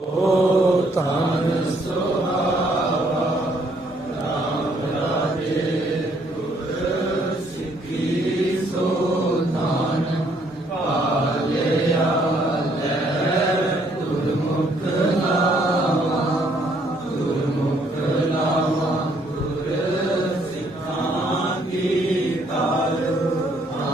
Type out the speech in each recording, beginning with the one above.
ਓ ਧੰਨ ਸੁਹਾਗਣ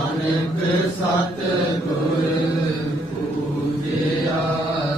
ਨਾਨਕ ਸਤ ਗੁਰ ਪੂਜਿਆ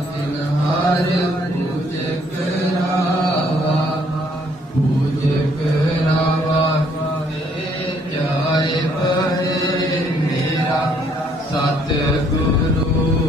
ਤਿਨ ਹਰ ਪੂਜ ਕਰਾਵਾ ਪੂਜ ਕਰਾਵਾ ਤੇ ਜਾਏ ਪਰੇ ਮੇਰਾ ਸਤ ਗੁਰੂ